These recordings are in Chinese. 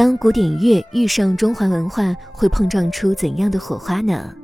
当古典乐遇上中华文化，会碰撞出怎样的火花呢？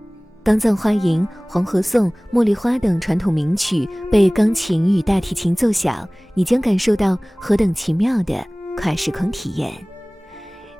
当《葬花吟》《黄河颂》《茉莉花》等传统名曲被钢琴与大提琴奏响，你将感受到何等奇妙的跨时空体验。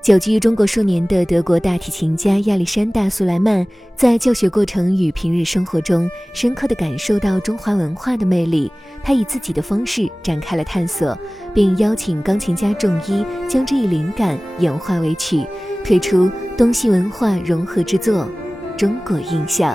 久居中国数年的德国大提琴家亚历山大·苏莱曼，在教学过程与平日生活中，深刻地感受到中华文化的魅力。他以自己的方式展开了探索，并邀请钢琴家仲一将这一灵感演化为曲，推出东西文化融合之作《中国印象》。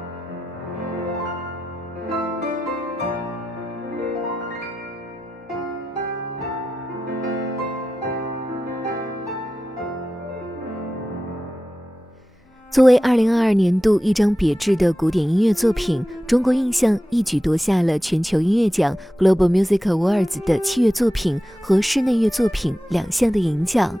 作为2022年度一张别致的古典音乐作品，《中国印象》一举夺下了全球音乐奖 Global Music Awards 的器乐作品和室内乐作品两项的银奖。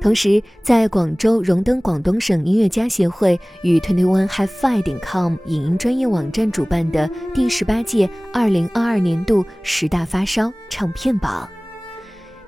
同时，在广州荣登广东省音乐家协会与 Twenty One HiFi 点 com 影音专业网站主办的第十八届2022年度十大发烧唱片榜。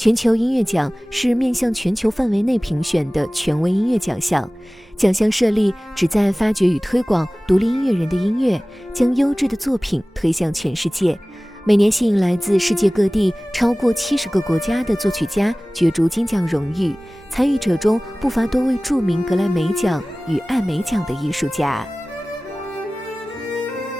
全球音乐奖是面向全球范围内评选的权威音乐奖项，奖项设立旨在发掘与推广独立音乐人的音乐，将优质的作品推向全世界。每年吸引来自世界各地超过七十个国家的作曲家角逐金奖荣誉，参与者中不乏多位著名格莱美奖与艾美奖的艺术家。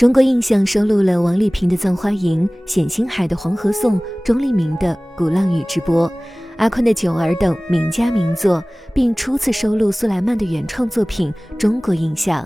中国印象收录了王丽萍的《葬花吟》、冼星海的《黄河颂》、钟立明的《鼓浪屿之波》、阿坤的《九儿》等名家名作，并初次收录苏莱曼的原创作品《中国印象》。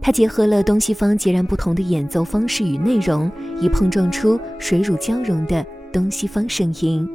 它结合了东西方截然不同的演奏方式与内容，以碰撞出水乳交融的东西方声音。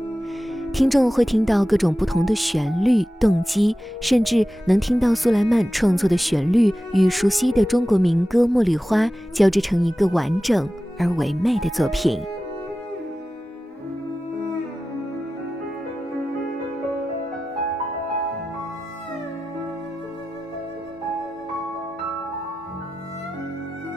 听众会听到各种不同的旋律、动机，甚至能听到苏莱曼创作的旋律与熟悉的中国民歌《茉莉花》交织成一个完整而唯美的作品。《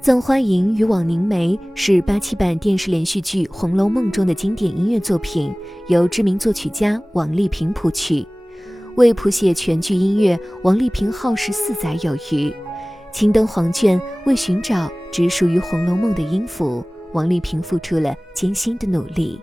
赠花迎》与《枉凝眉》是八七版电视连续剧《红楼梦》中的经典音乐作品，由知名作曲家王丽萍谱曲。为谱写全剧音乐，王丽萍耗时四载有余。青灯黄卷为寻找只属于《红楼梦》的音符，王丽萍付出了艰辛的努力。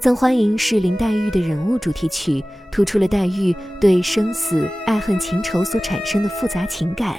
《赠欢迎》是林黛玉的人物主题曲，突出了黛玉对生死、爱恨情仇所产生的复杂情感。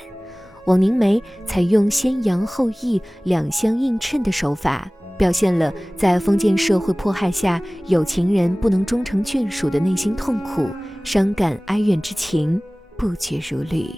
枉凝眉采用先扬后抑、两相映衬的手法，表现了在封建社会迫害下有情人不能终成眷属的内心痛苦、伤感、哀怨之情，不绝如缕。《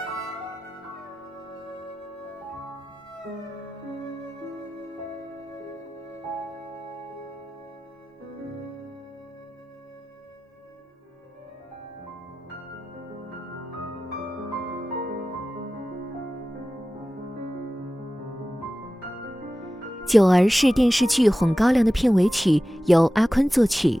九儿》是电视剧《红高粱》的片尾曲，由阿坤作曲。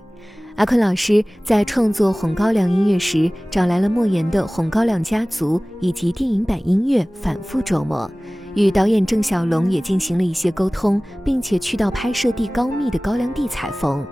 阿坤老师在创作《红高粱》音乐时，找来了莫言的《红高粱家族》以及电影版音乐，反复琢磨。与导演郑晓龙也进行了一些沟通，并且去到拍摄地高密的高粱地采风。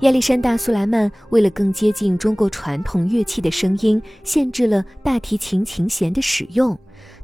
亚历山大·苏莱曼为了更接近中国传统乐器的声音，限制了大提琴琴弦的使用。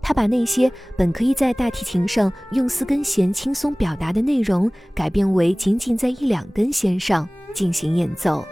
他把那些本可以在大提琴上用四根弦轻松表达的内容，改变为仅仅在一两根弦上进行演奏。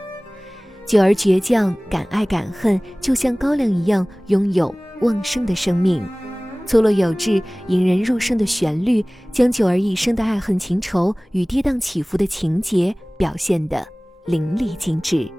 九儿倔强、敢爱敢恨，就像高粱一样，拥有旺盛的生命。粗落有致、引人入胜的旋律，将九儿一生的爱恨情仇与跌宕起伏的情节表现得淋漓尽致。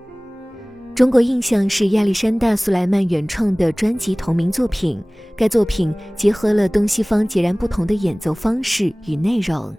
中国印象是亚历山大·苏莱曼原创的专辑同名作品。该作品结合了东西方截然不同的演奏方式与内容，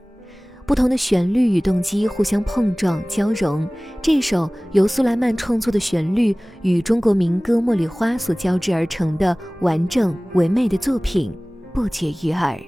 不同的旋律与动机互相碰撞交融。这首由苏莱曼创作的旋律与中国民歌《茉莉花》所交织而成的完整唯美的作品，不绝于耳。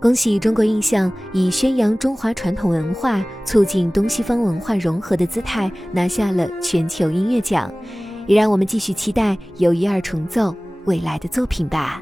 恭喜中国印象以宣扬中华传统文化、促进东西方文化融合的姿态拿下了全球音乐奖，也让我们继续期待由一二重奏未来的作品吧。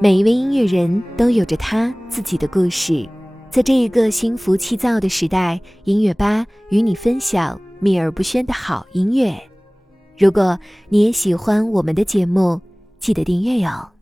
每一位音乐人都有着他自己的故事。在这一个心浮气躁的时代，音乐吧与你分享秘而不宣的好音乐。如果你也喜欢我们的节目，记得订阅哟。